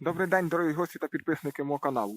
Добрий день, дорогі гості та підписники мого каналу.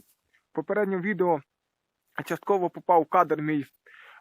В попередньому відео частково попав кадр мій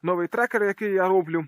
новий трекер, який я роблю.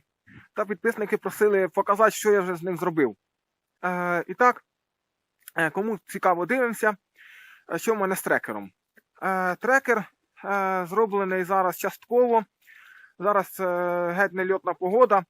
Та підписники просили показати, що я вже з ним зробив. Е, і так, е, кому цікаво дивимося, е, що в мене з трекером. Е, трекер е, зроблений зараз частково. Зараз е, геть нельотна погода. Е,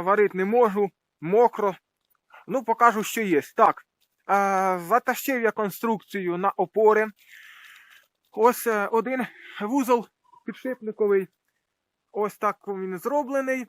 варити не можу, мокро. Ну, покажу, що є. Так. Затащив я конструкцію на опори. Ось е, один вузол підшипниковий. Ось так він зроблений.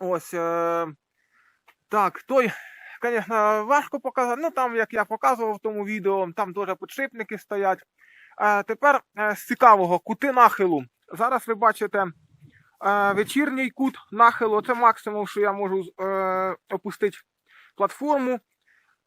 Ось. е, Так, той, звісно, важко показати. Ну, там, як я показував в тому відео, там теж підшипники стоять. Тепер е, з цікавого кути нахилу. Зараз ви бачите вечірній кут нахилу. Це максимум, що я можу опустити платформу.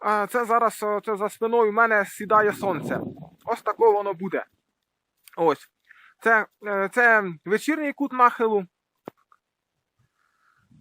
Це зараз це за спиною в мене сідає сонце. Ось таке воно буде. Ось. Це, е, це вечірній кут нахилу.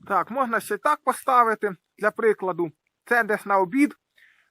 Так, можна ще так поставити для прикладу. Це десь на обід.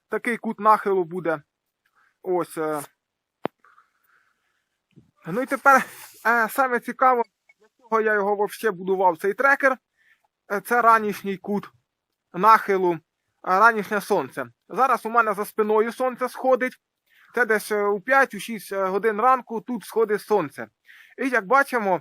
Такий кут нахилу буде. Ось. е. Ну і тепер е, саме цікаво, для чого я його взагалі будував цей трекер. Це ранішній кут нахилу ранішнє сонце. Зараз у мене за спиною сонце сходить. Це десь е, у 5-6 годин ранку тут сходить сонце. І як бачимо,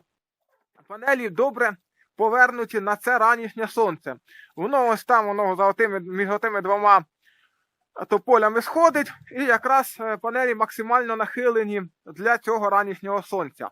панелі добре повернуті на це ранішнє сонце. Воно ось там, воно за отими, між тими двома тополями сходить, і якраз е, панелі максимально нахилені для цього ранішнього сонця.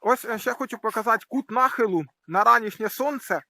Ось е, ще хочу показати кут нахилу на ранішнє сонце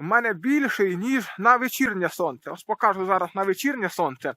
у мене більший, ніж на вечірнє сонце. Ось покажу зараз на вечірнє сонце.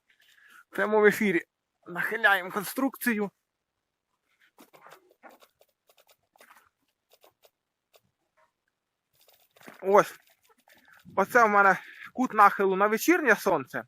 В прямому ефірі нахиляємо конструкцію. Ось. Оце у мене кут нахилу на вечірнє сонце.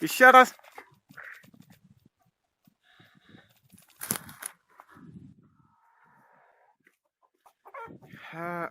І ще раз.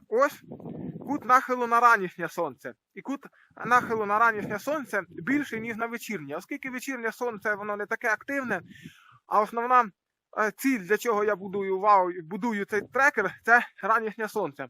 Ось кут нахилу на ранішнє сонце. І кут нахилу на ранішнє сонце більший, ніж на вечірнє. Оскільки вечірнє сонце воно не таке активне, а основна е, ціль, для чого я будую вау, будую цей трекер, це ранішнє сонце.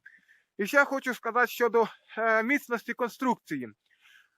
І ще хочу сказати щодо е, міцності конструкції.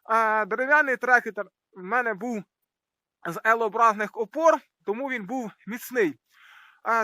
Е, дерев'яний трекер в мене був з L-образних опор, тому він був міцний.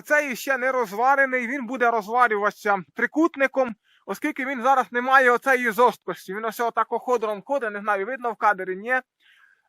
Цей ще не розварений, він буде розварюватися трикутником оскільки він зараз не має оцеї жорсткості. Він ось отак ходором ходить, не знаю, видно в кадрі, ні.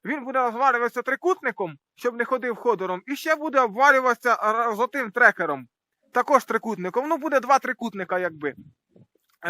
Він буде розварюватися трикутником, щоб не ходив ходором, і ще буде обварюватися золотим трекером. Також трикутником. Ну, буде два трикутника, якби.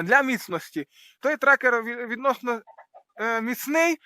Для міцності. Той трекер відносно е, міцний,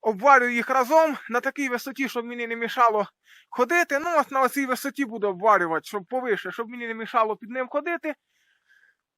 обварюю їх разом на такій висоті, щоб мені не мішало ходити. Ну, ось на оцій висоті буду обварювати, щоб повише, щоб мені не мішало під ним ходити.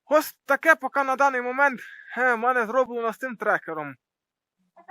Ось таке поки на даний момент е, в мене зроблено з цим трекером.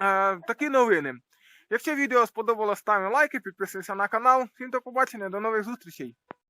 Е, такі новини. Якщо відео сподобалось, ставимо лайки, підписуйся на канал. Всім до побачення, до нових зустрічей.